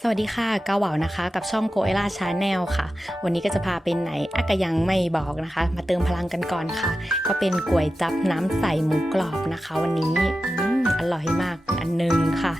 สวัสดีค่ะกาเหวานะคะ กับช่องโกเอล่าชาแนลค่ะ วันนี้ก็จะพาเป็นไหนอะกะยังไม่บอกนะคะ มาเติมพลังกันก่อนค่ะ ก็เป็นก๋วยจับน้ำใสหมูกรอบนะคะ วันนี้อืมอร่อยมากอันหนึ่งค่ะ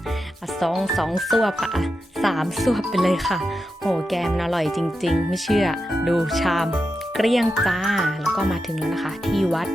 สองสองซวบค่ะอะสามซวบไปเลยค่ะ โหแกมอร่อยจริง ๆ ไม่เชื่อ ดูชามเกลี้ยงจ้าแล้วก็มาถึงแล้วนะคะ ที่วัด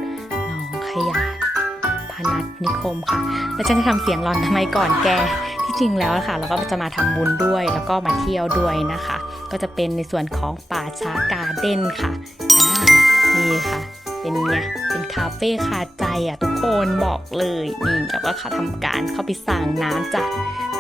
หนองขยาพนัสนิคมค่ะ แล้วฉันจะทำเสียงรอนทำไมก่อนแก ที่จริงแล้วค่ะ เราก็จะมาทำบุญด้วยแล้วก็มาเที่ยวด้วยนะคะ ก็จะเป็นในส่วนของป่าช้าการ์เด้นค่ะอ่านี่ค่ะเป็นไงเป็นคาเฟ่คาใจอะทุกคนบอกเลยนี่แล้วก็ค่ะทำการเข้าไปสั่งน้ำจาก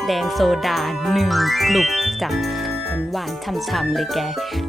แดงโซดาหนึ่งกลุ่มจากหวานๆช่ำๆเลยแก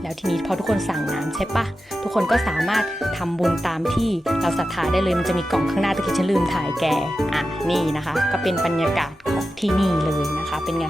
แล้วทีนี้พอทุกคนสั่งน้ำใช่ปะทุกคนก็สามารถทำบุญตามที่เราศรัทธาได้เลยมันจะมีกล่องข้างหน้าตะกี้ฉันลืมถ่ายแก อะนี่นะคะ ก็เป็นบรรยากาศ ที่นี่เลยนะคะ เป็นไง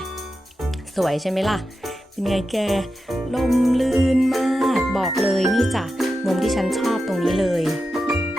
สวยใช่ไหมล่ะ เป็นไงแก ลมลื่นมากบอกเลยนี่จ้ะมุมที่ฉันชอบตรงนี้เลย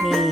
นี่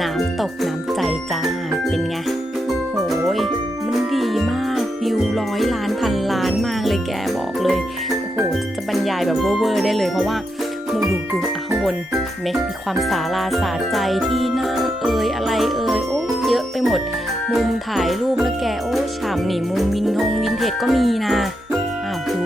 น้ำตกน้ำใจจ้า เป็นไงโหยมันดีมากวิวร้อยล้านพันล้านมากเลยแกบอกเลยโอ้โหจะบรรยายแบบเวอร์ได้เลยเพราะว่ามูดูดูข้างบนเมมีความสาราสาใจที่ มุมถ่ายรูปแล้วแกโอ้ฉ่ำนี่มุมวินทงวินเทจก็มีนะอ้าวดู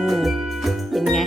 เป็นไง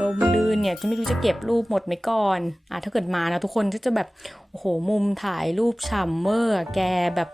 ลมลื่นเนี่ยจะไม่รู้จะเก็บรูปหมดไหมก่อนอะถ้าเกิดมานะทุกคนก็จะแบบโอ้โหมุมถ่ายรูปฉ่ำเวอร์แกแบบ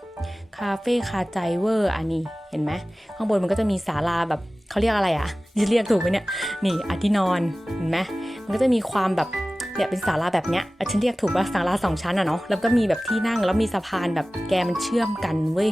คาเฟ่คาใจเวอร์อันนี้เห็นไหมข้างบนมันก็จะมีศาลาแบบเขาเรียกอะไรอะจะเรียกถูกไหมเนี่ยนี่อะที่นอนเห็นไหมมันก็จะมีความแบบ เนี่ยเป็นศาลาแบบเนี้ยอะฉันเรียกถูกป่ะศาลาสองชั้นอะเนาะแล้วก็มีแบบที่นั่งแล้วมีสะพานแบบแกมันเชื่อมกันเว้ย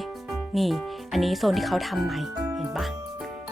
นี่ อันนี้โซนที่เขาทำใหม่เห็นปะ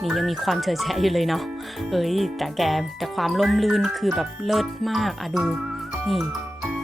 นี่ยังมีความเฉยแฉะอยู่เลยเนาะเอ้ย แต่แกแต่ความร่มรื่นคือแบบเลิศมากอะดูนี่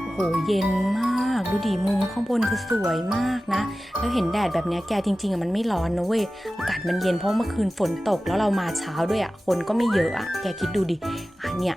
โอ้โหเย็นมากดูดิมุมข้างบนคือสวยมากนะ แล้วเห็นแดดแบบเนี้ยแกจริงๆอะมันไม่ร้อนนะเว้ยอากาศมันเย็นเพราะเมื่อคืนฝนตกแล้วเรามาเช้าด้วยอะคนก็ไม่เยอะอะแกคิดดูดิอะเนี่ย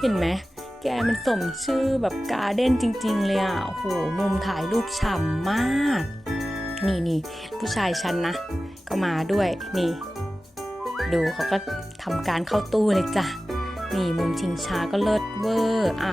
เห็นไหม แกมันสมชื่อแบบการ์เด้นจริง ๆ เลยอะ โอ้โห มุมถ่ายรูปฉ่ำมาก นี่นี่ผู้ชายฉันนะ ก็มาด้วยนี่ ดูเขาก็ทำการเข้าตู้เลยจ้ะ นี่มุมชิงช้าก็เลิศเวอร์อะ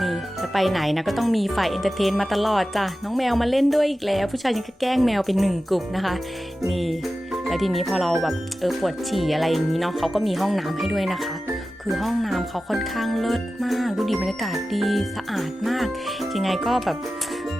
นี่จะไปไหนนะก็ต้องมีฝ่ายเอนเตอร์เทนมาตลอดจ้ะ น้องแมวมาเล่นด้วยอีกแล้ว ผู้ชายยังก็แกล้งแมวเป็นหนึ่งกลุ่มนะคะ นี่ แล้วทีนี้พอเราแบบเออปวดฉี่อะไรอย่างนี้เนาะเขาก็มีห้องน้ำให้ด้วยนะคะ คือห้องน้ำเขาค่อนข้างเลิศมาก ดูดีบรรยากาศดีสะอาดมาก ยังไงก็แบบ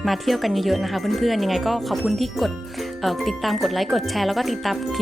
มาเที่ยวกันเยอะๆนะคะเพื่อนๆ ยังไงก็ขอบคุณที่กดติดตามกดไลค์กดแชร์แล้วก็ติดตามคลิป